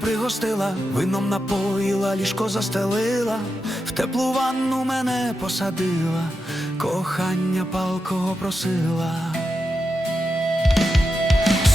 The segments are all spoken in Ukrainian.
пригостила, вином напоїла, ліжко застелила, в теплу ванну мене посадила, кохання палкого просила.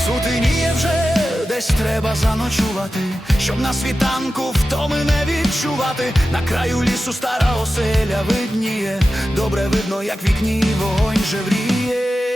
Сутеніє вже десь треба заночувати, щоб на світанку втоми не відчувати. На краю лісу стара оселя видніє, добре видно, як вікні вогонь жевріє.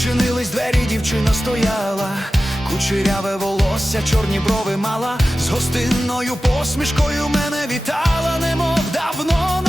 Відчинились двері, дівчина стояла, кучеряве волосся, чорні брови мала, з гостинною посмішкою мене вітала, немов давно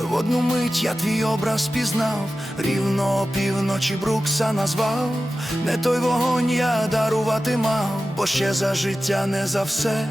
В одну мить я твій образ пізнав, рівно півночі Брукса назвав, не той вогонь я дарувати мав, бо ще за життя не за все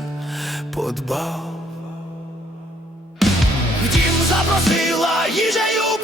подбав. Втім, запросила, їжею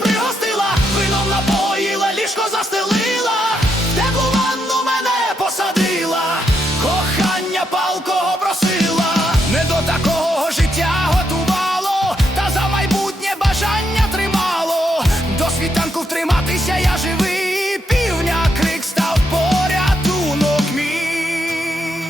світанку я живий, півня крик став порятунок мій.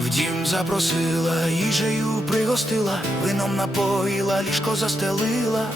В дім запросила, їжею пригостила, вином напоїла, ліжко застелила,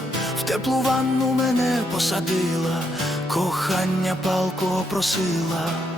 в теплу ванну мене посадила, кохання палко просила.